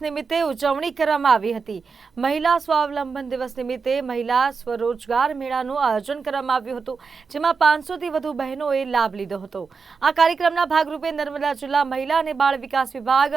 નિમિત્તે ઉજવણી કરવામાં આવી હતી. મહિલા સ્વાવલંબન દિવસ નિમિત્તે મહિલા સ્વરોજગાર મેળાનું આયોજન કરવામાં આવ્યું હતું, જેમાં પાંચસોથી વધુ બહેનોએ લાભ લીધો હતો. આ કાર્યક્રમના ભાગરૂપે નર્મદા જિલ્લા મહિલા અને બાળ વિકાસ વિભાગ,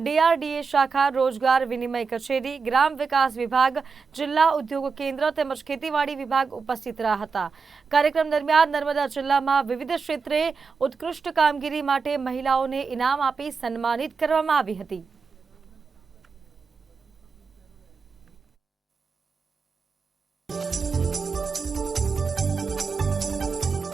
ડીઆરડીએ શાખા, રોજગાર વિનિમય કચેરી, ગ્રામ વિકાસ વિભાગ, જિલ્લા ઉદ્યોગ કેન્દ્ર તેમજ ખેતીવાડી વિભાગ ઉપસ્થિત રહ્યા હતા. કાર્યક્રમ દરમિયાન નર્મદા જિલ્લામાં વિવિધ ક્ષેત્રે ઉત્કૃષ્ટ કામગીરી માટે મહિલાઓને ઇનામ આપી સન્માનિત કરવામાં આવી હતી.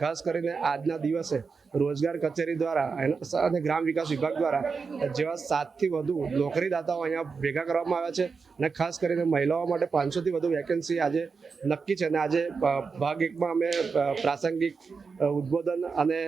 ખાસ કરીને આજના દિવસે રોજગાર કચેરી દ્વારા અને ગ્રામ વિકાસ વિભાગ દ્વારા જેવા સાતથી વધુ નોકરીદાતાઓ અહીંયા ભેગા કરવામાં આવ્યા છે અને ખાસ કરીને મહિલાઓ માટે પાંચસોથી વધુ વેકેન્સી આજે નક્કી છે અને આજે ભાગ એકમાં અમે પ્રાસંગિક ઉદ્બોધન અને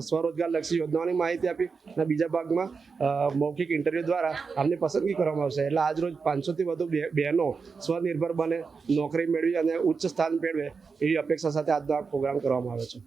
સ્વરોજગારલક્ષી સ્વરોજગાર લક્ષી યોજનાઓની માહિતી આપી અને બીજા ભાગમાં મૌખિક ઇન્ટરવ્યૂ દ્વારા આમની પસંદગી કરવામાં આવશે. એટલે આજરોજ પાંચસોથી વધુ બહેનો સ્વનિર્ભર બને, નોકરી મેળવી અને ઉચ્ચ સ્થાન મેળવે એવી અપેક્ષા સાથે આજનો આ પ્રોગ્રામ કરવામાં આવે છે.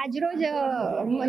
આજરોજ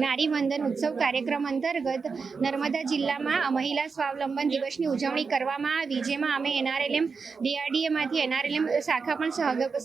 નારી વંદન ઉત્સવ કાર્યક્રમ અંતર્ગત નર્મદા જિલ્લામાં મહિલા સ્વાવલંબન દિવસની ઉજવણી કરવામાં આવી, જેમાં અમે એનઆરએલએમ, ડીઆરડીએમાંથી એનઆરએલએમ શાખા પણ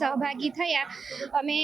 સહભાગી થયા. અમે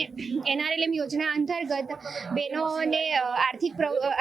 એનઆરએલએમ યોજના અંતર્ગત બહેનોને આર્થિક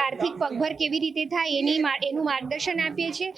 આર્થિક પગભર કેવી રીતે થાય એની એનું માર્ગદર્શન આપીએ છીએ.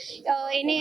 એને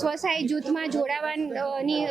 સ્વસહાય જૂથમાં જોડાવાની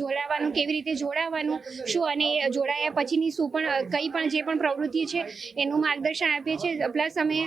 જોડાવાનું, કેવી રીતે જોડાવાનું, શું અને જોડાયા પછીની શું પણ કંઈ પણ જે પણ પ્રવૃત્તિ છે, એનું માર્ગદર્શન આપીએ છીએ પ્લસ અમે,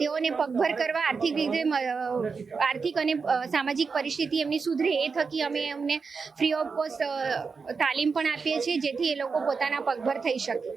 તેઓને પગભર કરવા આર્થિક રીતે આર્થિક અને સામાજિક પરિસ્થિતિ એમની સુધરે એ થકી અમે એમને ફ્રી ઓફ કોસ્ટ તાલીમ પણ આપીએ છીએ, જેથી એ લોકો પોતાના પગભર થઈ શકે.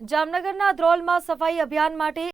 જામનગરના ધ્રોલમાં સફાઈ અભિયાન માટે